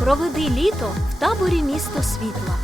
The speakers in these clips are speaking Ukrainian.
Проведи літо в таборі місто світла.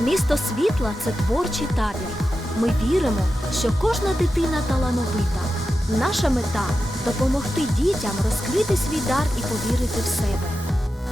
Місто світла це творчий табір. Ми віримо, що кожна дитина талановита. Наша мета допомогти дітям розкрити свій дар і повірити в себе.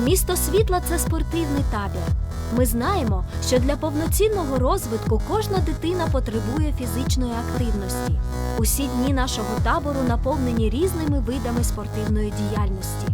Місто світла це спортивний табір. Ми знаємо, що для повноцінного розвитку кожна дитина потребує фізичної активності. Усі дні нашого табору наповнені різними видами спортивної діяльності.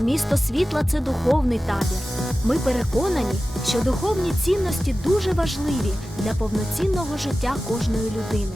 Місто світла це духовний табір. Ми переконані, що духовні цінності дуже важливі для повноцінного життя кожної людини.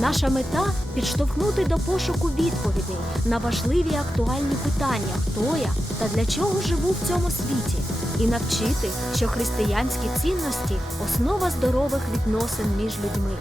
Наша мета підштовхнути до пошуку відповідей на важливі актуальні питання, хто я та для чого живу в цьому світі, і навчити, що християнські цінності основа здорових відносин між людьми.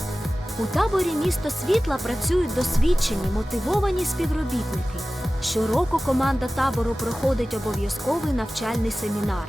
У таборі місто світла працюють досвідчені, мотивовані співробітники. Щороку команда табору проходить обов'язковий навчальний семінар.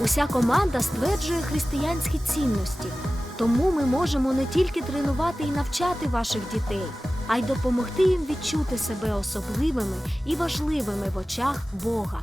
Уся команда стверджує християнські цінності, тому ми можемо не тільки тренувати і навчати ваших дітей, а й допомогти їм відчути себе особливими і важливими в очах Бога.